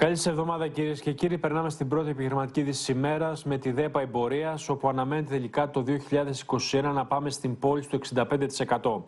Καλή σας εβδομάδα κυρίες και κύριοι. Περνάμε στην πρώτη επιχειρηματική της ημέρας με τη ΔΕΠΑ εμπορίας, όπου αναμένεται τελικά το 2021 να πάμε στην πόλη στο 65%.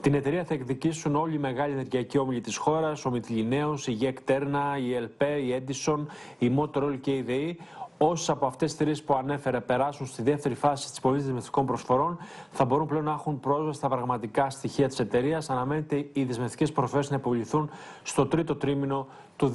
Την εταιρεία θα εκδικήσουν όλοι οι μεγάλοι ενεργειακοί όμιλοι της χώρας, ο Μιτλινέο, η ΓΕΚ Τέρνα, η ΕΛΠΕ, η Έντισον, η Motorola και η ΔΕΗ. Όσες από αυτές τις εταιρείε που ανέφερε περάσουν στη δεύτερη φάση της πωλή δεσμευτικών προσφορών, θα μπορούν πλέον να έχουν πρόσβαση στα πραγματικά στοιχεία της εταιρείας. Αναμένεται οι δεσμευτικές προσφορές να υποβληθούν στο τρίτο τρίμηνο του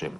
2020.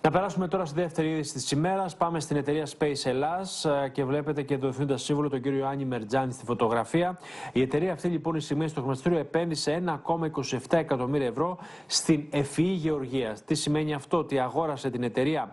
Να περάσουμε τώρα στη δεύτερη είδηση της ημέρας. Πάμε στην εταιρεία Space Ελλάς ε, και βλέπετε και το ευθύνοντα σύμβολο τον κύριο Άννη Μερτζάνη στη φωτογραφία. Η εταιρεία αυτή λοιπόν η σημαίνει στο χρηματιστήριο επένδυσε 1,27 εκατομμύρια ευρώ στην ΕΦΗ Γεωργία. Τι σημαίνει αυτό, ότι αγόρασε την εταιρεία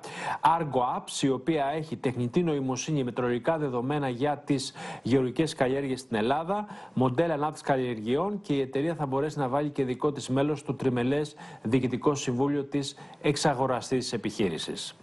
Argo Apps, η οποία έχει τεχνητή νοημοσύνη μετρολογικά δεδομένα για τις γεωργικές καλλιέργειες στην Ελλάδα, μοντέλα ανάπτυξης καλλιεργειών και η εταιρεία θα μπορέσει να βάλει και δικό της μέλος στο τριμελές διοικητικό συμβούλιο της εξαγοραστής επιχείρησης επιχείρησης.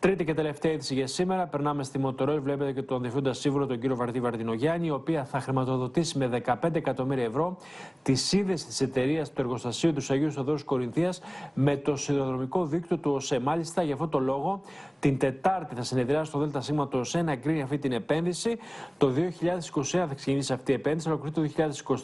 Τρίτη και τελευταία είδηση για σήμερα. Περνάμε στη Μοτορόι. Βλέπετε και τον διευθύντα σύμβουλο, τον κύριο Βαρτί Βαρτινογιάννη, η οποία θα χρηματοδοτήσει με 15 εκατομμύρια ευρώ τη σύνδεση της εταιρείας του εργοστασίου του Αγίου Σοδόρου Κορινθίας με το σιδηροδρομικό δίκτυο του ΟΣΕ. Μάλιστα, για αυτό το λόγο, την Τετάρτη θα συνεδριάσει το ΔΣ του ΟΣΕ να εγκρίνει αυτή την επένδυση. Το 2021 θα ξεκινήσει αυτή η επένδυση, αλλά το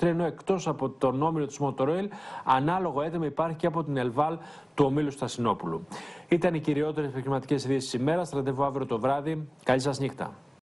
2023, ενώ εκτός από τον όμιλο της Μοτορόιλ, ανάλογο έτοιμο υπάρχει και από την Ελβάλ του ομίλου Στασινόπουλου. Ήταν οι κυριότερες επιχειρηματικές ειδήσεις ημέρας. Ραντεβού αύριο το βράδυ. Καλή σας νύχτα.